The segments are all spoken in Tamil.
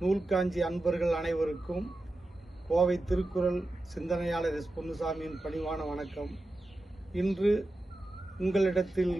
நூல்காஞ்சி அன்பர்கள் அனைவருக்கும் கோவை திருக்குறள் சிந்தனையாளர் எஸ். பொன்னுசாமியின் பணிவான வணக்கம். இன்று உங்களிடத்தில்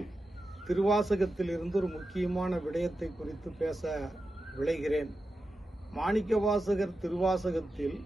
திருவாசகத்தில் இருந்து ஒரு முக்கியமான விடயத்தை குறித்து பேச விளைகிறேன் மாணிக்கவாசகர் திருவாசகத்தில்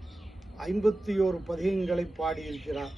ஐம்பத்தி ஓரு பதிகங்களை பாடியிருக்கிறார்.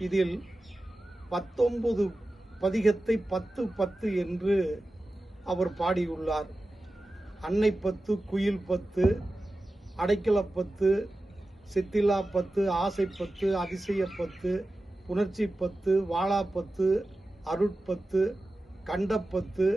இதில் பத்தொன்பது பதிகத்தை பத்து பத்து என்று அவர் பாடியுள்ளார். அன்னை பத்து குயில் பத்து அடைக்கலப்பத்து சித்திலா பத்து ஆசைப்பத்து அதிசயப்பத்து உணர்ச்சி பத்து வாழாப்பத்து அருட்பத்து கண்டப்பத்து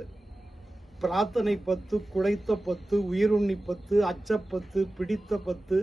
பிரார்த்தனை பத்து குடைத்த பத்து உயிருண்ணி பத்து அச்சப்பத்து பிடித்த பத்து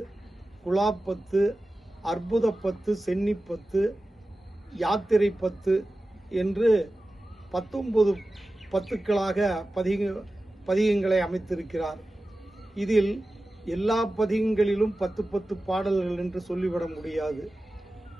குலாப்பத்து அற்புத பத்து சென்னிப்பத்து யாத்திரை பத்து என்று பத்தொன்பது பத்துக்களாக பதிக பதிகங்களை அமைத்திருக்கிறார். இதில் எல்லா பதிகங்களிலும் பத்து பத்து பாடல்கள் என்று சொல்லிவிட முடியாது.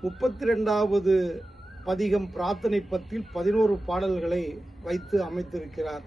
முப்பத்தி ரெண்டாவது பதிகம் பிரார்த்தனை பத்தில் பதினோரு பாடல்களை வைத்து அமைத்திருக்கிறார்.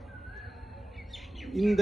இந்த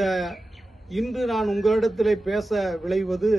இன்று நான் உங்களிடத்திலே பேச விளைவது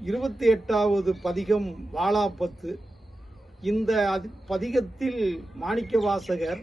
இருபத்தி எட்டாவது பதிகம் வாழாப்பத்து இந்த அதி- பதிகத்தில் மாணிக்கவாசகர்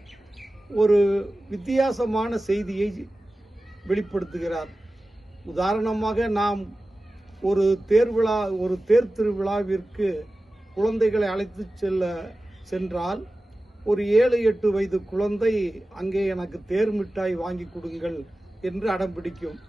ஒரு வித்தியாசமான செய்தியை வெளிப்படுத்துகிறார். உதாரணமாக நாம் ஒரு தேர்விழா ஒரு தேர் திருவிழாவிற்கு குழந்தைகளை அழைத்து செல்ல சென்றால் ஒரு ஏழு எட்டு வயது குழந்தை அங்கே எனக்கு தேர் மிட்டாய் வாங்கி கொடுங்கள் என்று அடம்பிடிக்கும்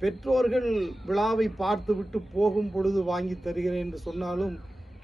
பெற்றோர்கள் விழாவை பார்த்துவிட்டு போகும் பொழுது வாங்கி தருகிறேன் என்று சொன்னாலும்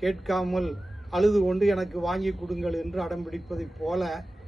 கேட்காமல் அழுது கொண்டு எனக்கு வாங்கி கொடுங்கள் என்று அடம்பிடிப்பதைப் போல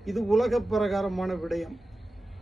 இது உலக பிரகாரமான விடயம்.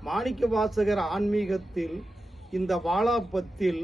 மாணிக்க வாசகர் ஆன்மீகத்தில் இந்த வாழாப்பத்தில்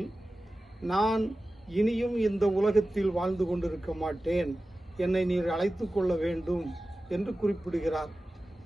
நான் இனியும் இந்த உலகத்தில் வாழ்ந்து கொண்டிருக்க மாட்டேன். என்னை நீர் அழைத்து கொள்ள வேண்டும் என்று குறிப்பிடுகிறார்.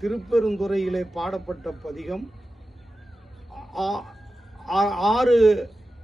திருப்பெருந்துறையிலே பாடப்பட்ட பதிகம். ஆறு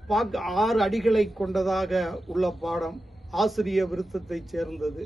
பாக் ஆறு அடிகளை கொண்டதாக உள்ள பாடம். ஆசிரிய விருத்தத்தைச் சேர்ந்தது.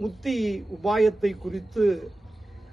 முத்தி உபாயத்தை குறித்து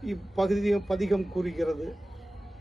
இப்பகுதி பதிகம் கூறுகிறது.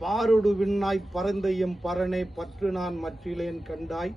பாரொடு விண்ணாய் பரந்தையம் பரனே பற்று நான் மற்றிலேன் கண்டாய்.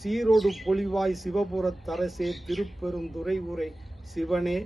சீரோடு பொலிவாய் சிவபுரத் தரசே திருப்பெருந்துறை உரை சிவனே.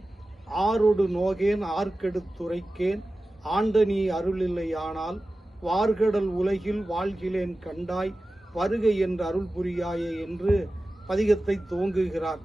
ஆரொடு நோகேன் ஆர்க்கெடுத்துரைக்கேன் ஆண்ட நீ அருளில்லையானால் வார்கடல் உலகில் வாழ்கிலேன் கண்டாய். வருகை என்று அருள் புரியாயே என்று பதிகத்தை துவங்குகிறார்.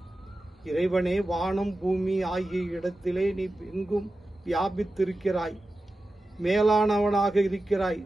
இறைவனே வானம் பூமி ஆகிய இடத்திலே நீ எங்கும் வியாபித்திருக்கிறாய். மேலானவனாக இருக்கிறாய்.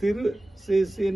திரு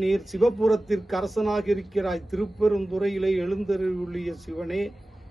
நீர் சிவபுரத்திற்கு அரசனாக இருக்கிறாய். திருப்பெருந்துறையிலே எழுந்தருளிய சிவனே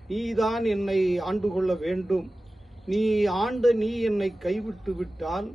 நீதான் என்னை ஆண்டு கொள்ள வேண்டும். நீ ஆண்ட நீ என்னை கைவிட்டு விட்டால்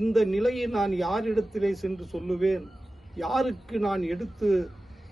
இந்த நிலையை நான் யாரிடத்திலே சென்று சொல்லுவேன்? யாருக்கு நான் எடுத்து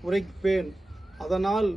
உரைப்பேன்? அதனால்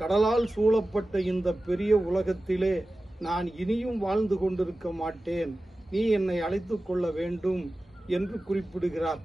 கடலால் சூழப்பட்ட இந்த பெரிய உலகத்திலே நான் இனியும் வாழ்ந்து கொண்டிருக்க மாட்டேன். நீ என்னை அழைத்து கொள்ள வேண்டும் என்று குறிப்பிடுகிறார்.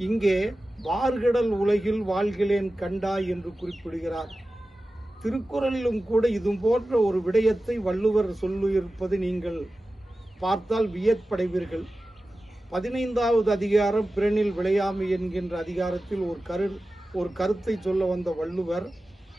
இங்கே வார்கடல் உலகில் வாழ்கிறேன் கண்டாய் என்று குறிப்பிடுகிறார். திருக்குறளிலும் கூட இது போன்ற ஒரு விடயத்தை வள்ளுவர் சொல்லியிருப்பது நீங்கள் பார்த்தால் வியப்படைவீர்கள். பதினைந்தாவது அதிகாரம் பிறனில் விளையாமை என்கின்ற அதிகாரத்தில் ஒரு கரு ஒரு கருத்தை சொல்ல வந்த வள்ளுவர்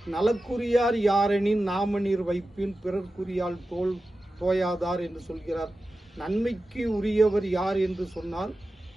நலக்குரியார் யாரெனின் நாமநீர் வைப்பின் பிறர்க்குரியால் தோல் தோயாதார் என்று சொல்கிறார். நன்மைக்கு உரியவர் யார் என்று சொன்னால்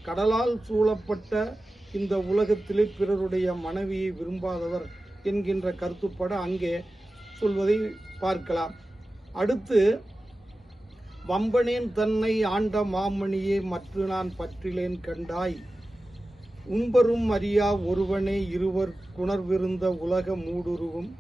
கடலால் சூழப்பட்ட இந்த உலகத்திலே பிறருடைய மனைவியை விரும்பாதவர் என்கின்ற கருத்துப்பட அங்கே சொல்வதை பார்க்கலாம். அடுத்து வம்பனேன் தன்னை ஆண்ட மாமணியே மற்ற நான் பற்றிலேன் கண்டாய். உம்பரும் அறியா ஒருவனே இருவர் குணர்விருந்த உலக மூடுருவும்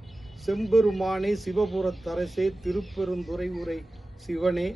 செம்பெருமானே சிவபுரத்தரசே திருப்பெருந்துறை உரை சிவனே.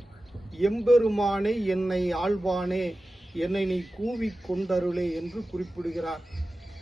எம்பெருமானே என்னை ஆழ்வானே என்னை நீ கூவிக் கொண்டருளே என்று குறிப்பிடுகிறார்.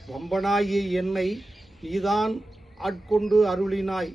வம்பனாகிய என்னை நீதான் ஆட்கொண்டு அருளினாய்.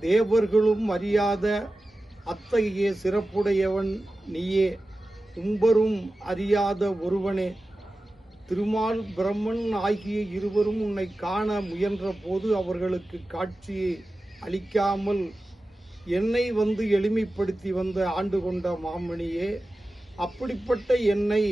தேவர்களும் அறியாத அத்தகைய சிறப்புடையவன் நீயே உம்பரும் அறியாத ஒருவனே. திருமால் பிரம்மன் ஆகிய இருவரும் உன்னை காண முயன்ற போது அவர்களுக்கு காட்சியை அளிக்காமல் என்னை வந்து எளிமைப்படுத்தி வந்த ஆண்டு கொண்ட மாமணியே அப்படிப்பட்ட என்னை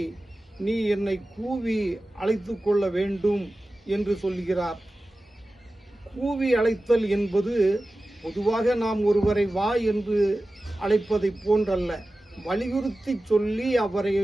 நீ என்னை கூவி அழைத்து கொள்ள வேண்டும் என்று சொல்கிறார். கூவி அழைத்தல் என்பது பொதுவாக நாம் ஒருவரை வா என்று அழைப்பதை போன்றல்ல. வலியுறுத்தி சொல்லி அவரை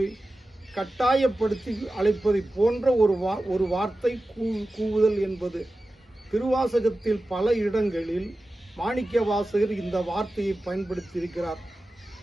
கட்டாயப்படுத்தி அழைப்பதை போன்ற ஒரு வா ஒரு வார்த்தை கூ கூவுதல் என்பது. திருவாசகத்தில் பல இடங்களில் மாணிக்க வாசகர் இந்த வார்த்தையை பயன்படுத்தியிருக்கிறார்.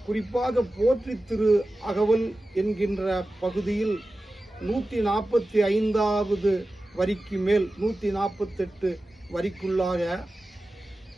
குறிப்பாக போற்றி திரு அகவல் என்கின்ற பகுதியில் நூற்றி நாற்பத்தி ஐந்தாவது வரிக்கு மேல் நூற்றி நாற்பத்தெட்டு வரிக்குள்ளாக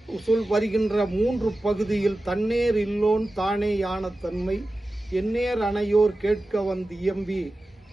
சொல் வருகின்ற மூன்று பகுதியில் தன்னேர் இல்லோன் தானே யான தன்மை எந்நேர் அணையோர் கேட்க வந்து இயம்பி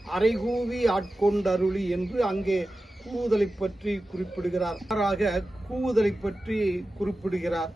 அரைகூவி ஆட்கொண்டருளி என்று அங்கே கூதலை பற்றி குறிப்பிடுகிறார். மாறாக கூதலை பற்றி குறிப்பிடுகிறார்.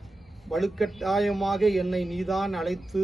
வலுக்கட்டாயமாக என்னை நீதான் அழைத்து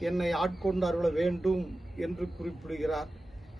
என்னை ஆட்கொண்டு அருள வேண்டும் என்று குறிப்பிடுகிறார்.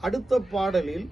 அடுத்த பாடலில்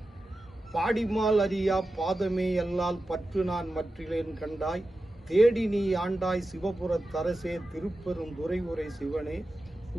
பாடிமால் அறியா பாதமே எல்லால் பற்று நான் மற்றிலேன் கண்டாய். தேடி நீ ஆண்டாய் சிவபுரத் தரசே திருப்பெரும் துரை உரை சிவனே.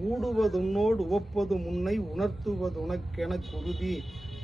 ஊடுவதுன்னோடு உவப்பது முன்னை உணர்த்துவது உனக்கென குருதி.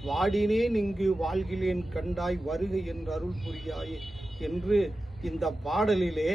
வாடினேன் இங்கு வாழ்கிலேன் கண்டாய் வருக என்று அருள் புரியாயே என்று இந்த பாடலிலே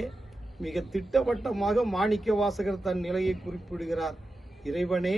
மிக திட்டவட்டமாக மாணிக்க வாசகர் தன் நிலையை குறிப்பிடுகிறார். இறைவனே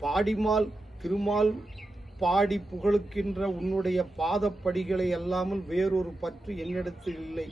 பாடிமால் திருமால் பாடி புகழுக்கின்ற உன்னுடைய பாதப்படிகளை அல்லாமல் வேறொரு பற்று என்னிடத்தில் இல்லை.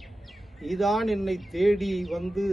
நீதான் என்னை தேடி வந்து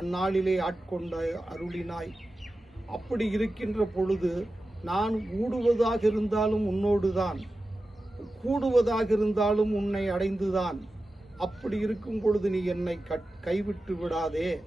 அந்நாளிலே ஆட்கொண்ட அருளினாய். அப்படி இருக்கின்ற பொழுது நான் ஊடுவதாக இருந்தாலும் உன்னோடுதான். கூடுவதாக இருந்தாலும் உன்னை அடைந்துதான். அப்படி இருக்கும் பொழுது நீ என்னை கட்- கைவிட்டு விடாதே.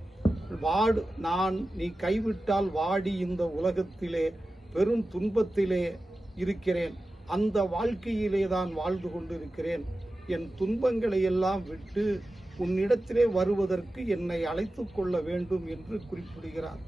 வாடு நான் நீ கைவிட்டால் வாடி இந்த உலகத்திலே பெரும் துன்பத்திலே இருக்கிறேன். அந்த வாழ்க்கையிலே தான் வாழ்ந்து கொண்டிருக்கிறேன். என் துன்பங்களை எல்லாம் விட்டு உன்னிடத்திலே வருவதற்கு என்னை அழைத்து கொள்ள வேண்டும் என்று குறிப்பிடுகிறார்.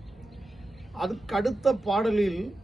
அதுக்கடுத்த பாடலில்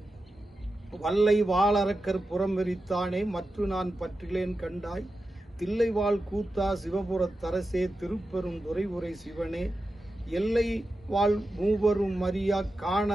வல்லை வாளரக்கர் புறம் வெறித்தானே மற்ற நான் பற்றிலேன் கண்டாய். தில்லைவாள் கூத்தா சிவபுரத் தரசே திருப்பெரும் துறை உரை சிவனே. எல்லை வாழ் மூவரும் மரியா காண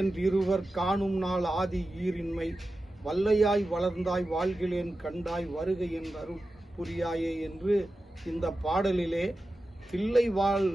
என்றிருவர் காணும் நாள் ஆதி ஈரின்மை. வல்லையாய் வளர்ந்தாய் வாழ்கிலேன் கண்டாய் வருகை என் அருள் புரியாயே என்று இந்த பாடலிலே தில்லை வாழ்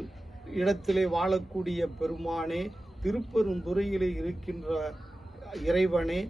இடத்திலே வாழக்கூடிய பெருமானே திருப்பெருந்துறையிலே இருக்கின்ற இறைவனே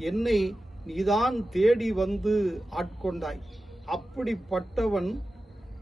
என்னை நீதான் தேடி வந்து ஆட்கொண்டாய். அப்படிப்பட்டவன்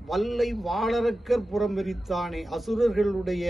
வல்லை வாளரக்கர் புறமெரித்தானே அசுரர்களுடைய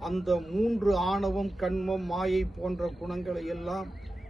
அந்த மூன்று ஆணவம் கண்மம் மாயை போன்ற குணங்களை எல்லாம்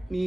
நீ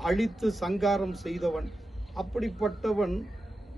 அழித்து சங்காரம் செய்தவன். அப்படிப்பட்டவன்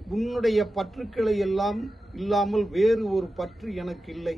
உன்னுடைய பற்றுக்களை எல்லாம் இல்லாமல் வேறு ஒரு பற்று எனக்கு இல்லை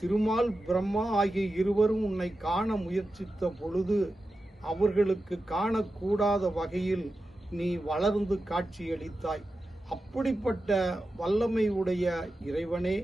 திருமால் பிரம்மா ஆகிய இருவரும் உன்னை காண முயற்சித்த பொழுது அவர்களுக்கு காணக்கூடாத வகையில் நீ வளர்ந்து காட்சியளித்தாய். அப்படிப்பட்ட வல்லமை உடைய இறைவனே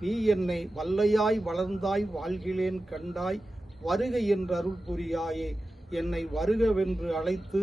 நீ என்னை வல்லையாய் வளர்ந்தாய் வாழ்கிலேன் கண்டாய் வருக என்று அருள் புரியாயே. என்னை வருகவென்று அழைத்து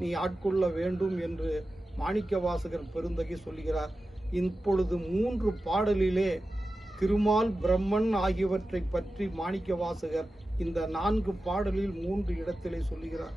நீ ஆட்கொள்ள வேண்டும் என்று மாணிக்கவாசகர் பெருந்தகை சொல்கிறார் இப்பொழுது மூன்று பாடலிலே திருமால் பிரம்மன் ஆகியவற்றை பற்றி மாணிக்கவாசகர் இந்த நான்கு பாடலில் மூன்று இடத்திலே சொல்லுகிறார்.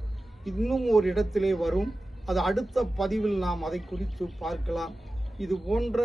இன்னும் ஒரு இடத்திலே வரும். அது அடுத்த பதிவில் நாம் அதை குறித்து பார்க்கலாம். இது போன்ற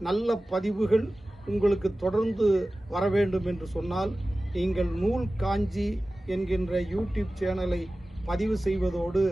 நல்ல பதிவுகள் உங்களுக்கு தொடர்ந்து வர வேண்டும் என்று சொன்னால் நீங்கள் நூல் காஞ்சி என்கின்ற யூடியூப் சேனலை பதிவு செய்வதோடு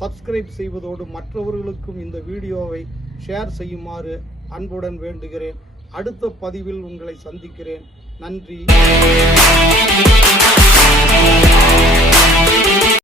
சப்ஸ்கிரைப் செய்வதோடு மற்றவர்களுக்கும் இந்த வீடியோவை ஷேர் செய்யுமாறு அன்புடன் வேண்டுகிறேன். அடுத்த பதிவில் உங்களை சந்திக்கிறேன். நன்றி.